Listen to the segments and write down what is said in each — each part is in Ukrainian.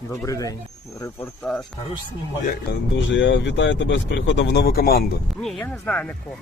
Добрий день. Репортаж. Хорош знімати. Друже, я вітаю тебе з приходом в нову команду. Ні, я не знаю нікого.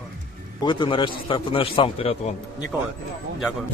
Коли ти нарешті стартанеш сам триатлон? Ніколи. Дякую.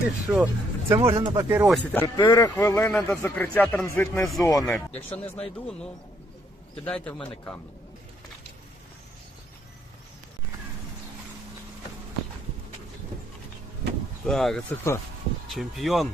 Ти що? Це можна на папіросі. Чотири хвилини до закриття транзитної зони. Якщо не знайду, ну кидайте в мене камні. Так, це хто? Чемпіон.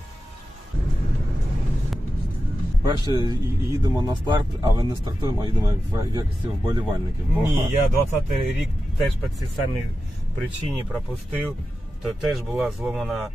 Перше їдемо на старт, але не стартуємо, а їдемо в якості вболівальників. Ні, я 20-й рік теж по цій самій причині пропустив, то теж була зломана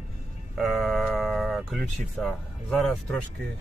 е- ключиця. Зараз трошки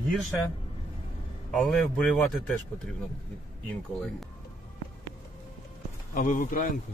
гірше, але вболівати теж потрібно інколи. А ви в Українку?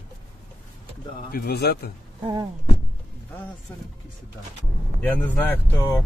Да. Підвезете? Да, залюбки сюди. Я не знаю, хто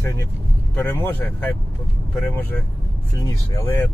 сьогодні переможе, хай переможе сильніший, але я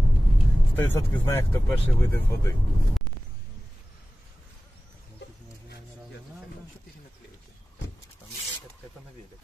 100% знаю, хто перший вийде з води.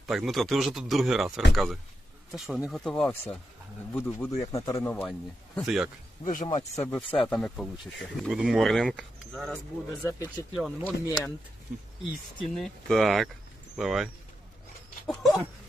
Так, Дмитро, ти вже тут другий раз, розказуй. Та що, не готувався. Буду, буду як на тренуванні. Це як? Вижимати з себе все, а там як вийде. Good morning. Зараз буде запечатлен момент істини. Так, давай.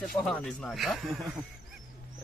Це поганий знак, так?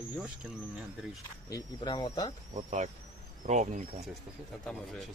Йошкін мене дрижка. І, і прямо отак? Отак. Ровненько. А там уже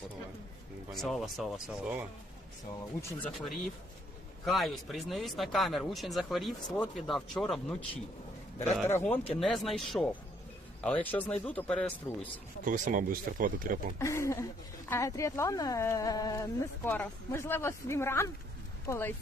Соло. соло, соло, соло. Соло? соло. Учень захворів. Каюсь, признаюсь на камеру. Учень захворів, слот віддав вчора вночі. Директора гонки не знайшов. Але якщо знайду, то перереєструюсь. Коли сама будеш стартувати триатлон? А тріатлон е, не скоро. Можливо, свімран колись.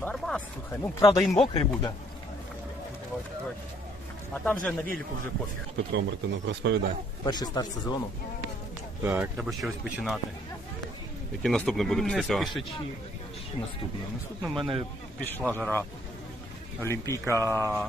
Нормас, слухай. Ну, правда, він мокрий буде. А там же на велику вже пофіг. Петро Мартинов, розповідай. Перший старт сезону. Так. Треба щось починати. Який наступний буде після Не цього? спішачи. Що наступне? Наступне в мене пішла жара. Олімпійка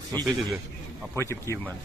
в світі, а потім Київмен.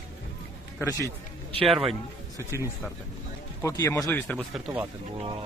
Коротше, червень, суцільні старти. Поки є можливість, треба стартувати, бо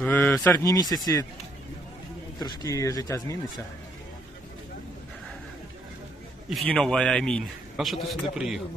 в серпні місяці трошки життя зміниться. If you know what I mean. На що ти сюди приїхав?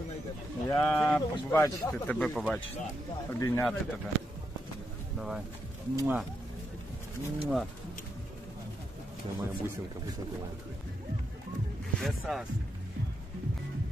Я побачити, тебе побачити. Обійняти тебе. Давай. Муа. Муа. Це моя бусинка бусинкова. Де Сас?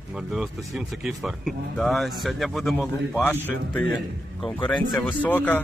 097 це Київстар. Да, сьогодні будемо лупашити. Конкуренція висока.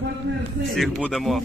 Всіх будемо.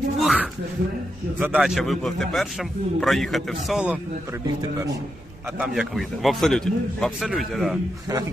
Задача випливти першим, проїхати в соло, прибігти першим. А там як вийде. В абсолюті. В абсолюті, так.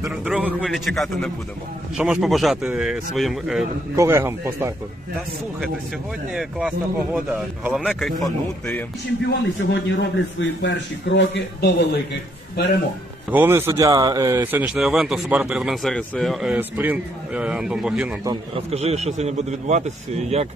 Да. Другу хвилі чекати не будемо. Що можеш побажати своїм е, колегам по старту? Та слухайте, сьогодні класна погода. Головне кайфанути. Чемпіони сьогодні роблять свої перші кроки до великих перемог. Головний суддя е, сьогоднішнього івенту Subaru Tradman Series е, е, е, Антон Богін. Антон, розкажи, що сьогодні буде відбуватись, і як,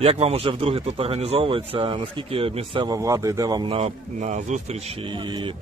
як вам уже вдруге тут організовується, наскільки місцева влада йде вам на, на зустріч і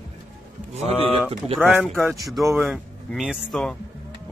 взагалі як ти як Українка чудове місто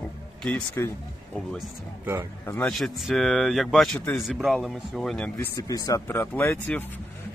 у Київській області. Так. Значить, е, як бачите, зібрали ми сьогодні 250 триатлетів,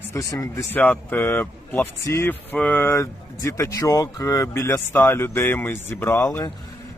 170 е, плавців, е, діточок, е, біля 100 людей ми зібрали.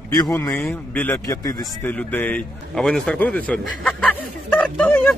Бігуни біля 50 людей. А ви не стартуєте сьогодні? Стартую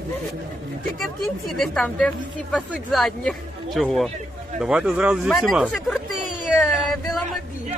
Тільки в кінці десь там, де всі пасуть задніх. Чого? Давайте зразу У зі мене всіма. дуже крутий веломобіль.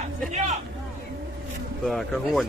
Так, огонь.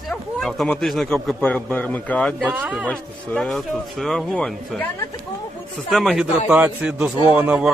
Це огонь. Автоматична кнопка перемикать, Да. бачите, бачите, все, Так що- тут це огонь. Це. Я на такому буду. Система саме гідратації дозволена Да, в да,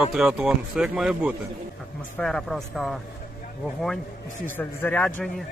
Все як має бути. Атмосфера просто вогонь, всі заряджені.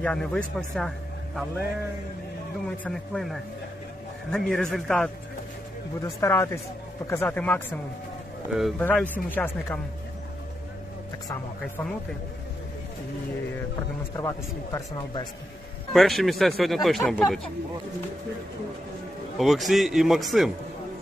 Я не виспався, але думаю, це не вплине на мій результат. Буду старатись показати максимум. Е, Бажаю всім учасникам так само кайфанути і продемонструвати свій персонал бест. Перші місця сьогодні точно будуть. Олексій і Максим.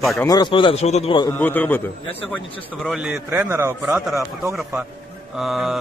Так, а ну розповідайте, що ви тут будете робити? Я сьогодні чисто в ролі тренера, оператора, фотографа.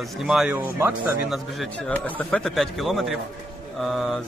Е, Знімаю Макса, він нас біжить е, естафету 5 кілометрів е,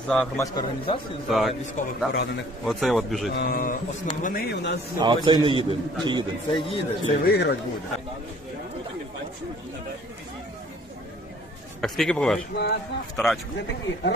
за громадську організацію, за Так. військових поранених. Оцей от біжить. Е, Основний у нас А сьогодні... цей не їде. Чи їде? Це їде, це виграти буде. А скільки пливеш? Вторачку.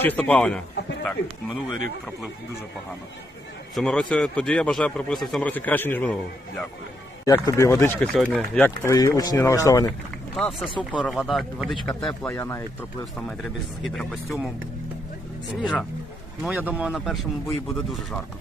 Чисто плавання. Так, минулий рік проплив дуже погано. В цьому році тоді я бажаю пропустити в цьому році краще, ніж минулого. Дякую. Як тобі водичка сьогодні? Як твої учні налаштовані? Та все супер, вода, водичка тепла, я навіть проплив 100 метрів без гідрокостюму. Свіжа. Ну, я думаю, на першому бої буде дуже жарко.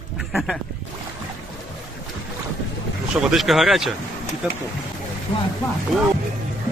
Ну що, водичка гаряча?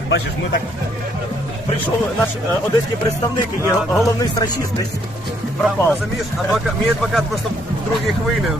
Бачиш, ми так. Прийшов наш е, одеський представник і головний страчист пропав. Розумієш, адвокат, мій адвокат просто в другій хвилі.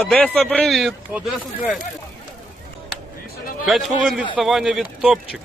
Одеса, привіт! Одеса, здрасте. 5 хвилин відставання від топчика.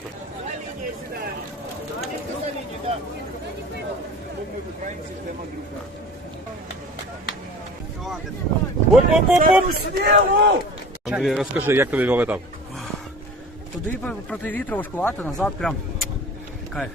Андрій, розкажи, як тобі вел етап? Туди проти вітру важкувато, назад прям кайф.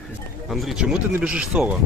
Андрій, чому ти не біжиш соло?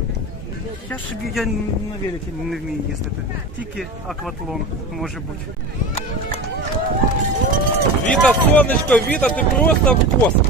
Я ж я на великі не вмію їздити. Тільки акватлон може бути. Віта, сонечко, Віта, ти просто в космос.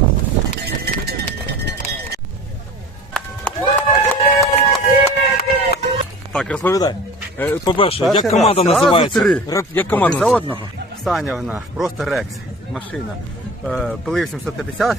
Так, розповідай. Е, По-перше, як команда називається? Ре- Як команда за називається? одного. Саня в нас, просто Рекс, машина. Е, Пилив 750.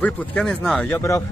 Виплат, я не знаю. Я брав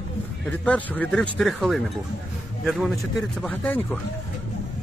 від першого відрив 4 хвилини був. Я думаю, на 4 це багатенько.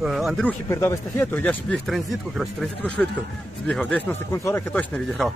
Е, Андрюхі передав естафету, я ж біг транзитку, коротше, транзитку швидко збігав. Десь на секунд 40 я точно відіграв.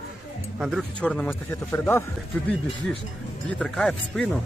Андрюхі чорному естафету передав, туди біжиш, вітер кайф в спину,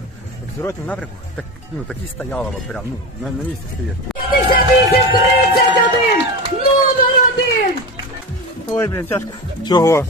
в зворотньому напрямку, так, ну, такий стоялова прям, ну, на, на місці стоїш. 31! Номер один! Ой, блін, тяжко. Чого?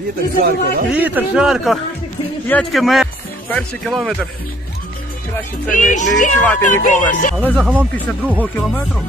Вітер жарко, да? Вітер жарко. Ячки ме. Перший кілометр. Краще це не, не відчувати ніколи. Але загалом після другого кілометру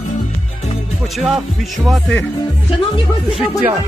почав відчувати Шановні гості, життя.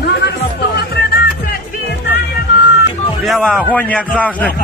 номер 113! Вітаємо! Біла огонь, як завжди.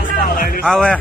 Але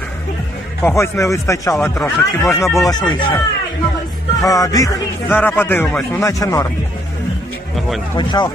когось не вистачало трошечки, можна було швидше. А, біг, зараз подивимось, ну наче норм. Огонь. Почав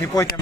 і потім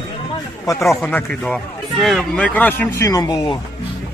потроху накидував. Це найкращим чином було.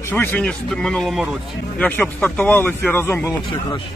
Швидше, ніж в минулому році. Якщо б стартували всі разом, було б ще краще.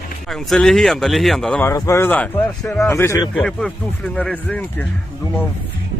Це легенда, легенда. Давай, розповідай. Перший раз Андрій Черепко. кріпив туфлі на резинки, думав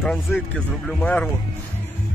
транзитки, зроблю мерву.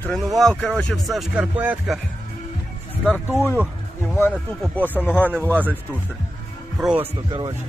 Тренував, коротше, все в шкарпетках. Стартую, і в мене тупо боса нога не влазить в туфель. Просто, коротше.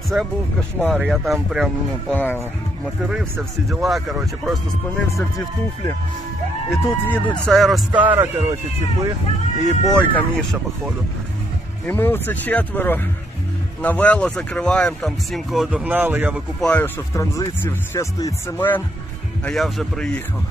Це був кошмар, я там прям ну, погано матерився, всі діла, коротше, просто спинився в ті туфлі. І тут їдуть з аеростара, коротше, типи, і бойка Міша, походу. І ми оце четверо на вело закриваємо там всім, кого догнали. Я викупаю, що в транзиті ще стоїть Семен, а я вже приїхав.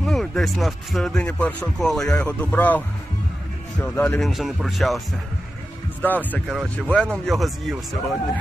Ну, десь на середині першого кола я його добрав. Все, далі він вже не пручався. Здався, коротше, веном його з'їв сьогодні.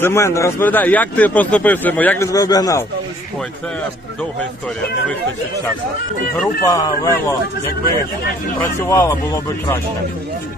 Семен, розповідай, як ти поступив, як він тебе обігнав? Ой, це довга історія, не вистачить часу. Група Вело, якби працювала, було б краще.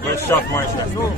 Весь час майже. Ну,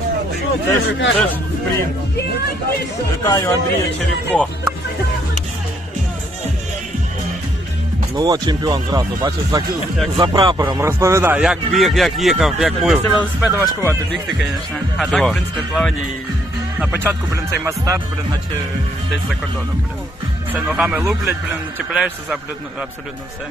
це ж, це ж спринт. Вітаю Андрія Черепко. Ну от чемпіон зразу, бачиш, за, за прапором. Розповідай, як біг, як їхав, як плив. Після велосипеда важкувато бігти, звісно. А Чого? так, в принципі, плавання і на початку, блін, цей мастат, блін, наче десь за кордоном, блін. Все ногами луплять, блін, чіпляєшся за абсолютно, абсолютно все.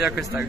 Якось так.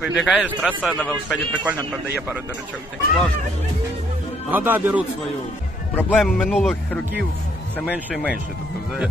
Вибігаєш, траса на велосипеді прикольна, правда, є пару таких. Важко. Года беруть свою. Проблем минулих років все менше і менше. Тобто вже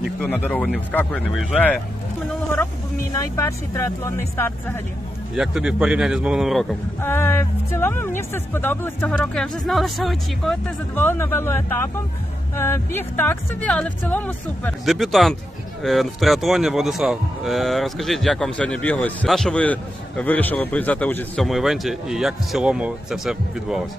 ніхто на дорогу не вскакує, не виїжджає. Минулого року був мій найперший триатлонний старт взагалі. Як тобі в порівнянні з минулим роком? Е, в цілому мені все сподобалось. Цього року я вже знала, що очікувати. Задоволена велоетапом. Е, біг так собі, але в цілому супер. Дебютант е, в триатлоні. Владислав, е, розкажіть, як вам сьогодні біглось? На що ви вирішили взяти участь в цьому івенті і як в цілому це все відбувалося?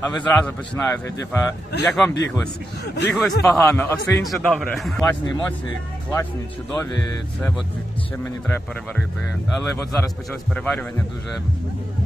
А ви зразу починаєте, типа, як вам біглось? Біглось погано, а все інше добре. Класні емоції, класні, чудові. Це от ще мені треба переварити. Але от зараз почалось переварювання, дуже,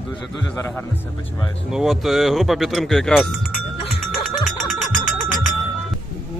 дуже, дуже зараз гарно себе почуваєш. Ну от група підтримки якраз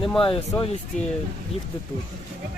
Немає совісті бігти тут.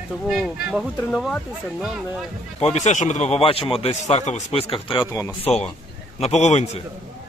Тому можу тренуватися, але не пообіцяй, що ми тебе побачимо десь в стартових списках триатлона соло на половинці.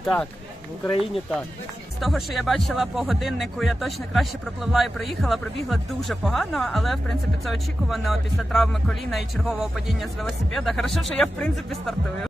так. В Україні так. З того, що я бачила по годиннику, я точно краще пропливла і проїхала. Пробігла дуже погано, але в принципі це очікувано після травми коліна і чергового падіння з велосипеда. Хорошо, що я в принципі стартую.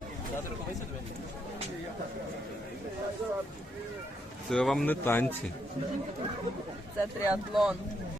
Це вам не танці. Це тріатлон.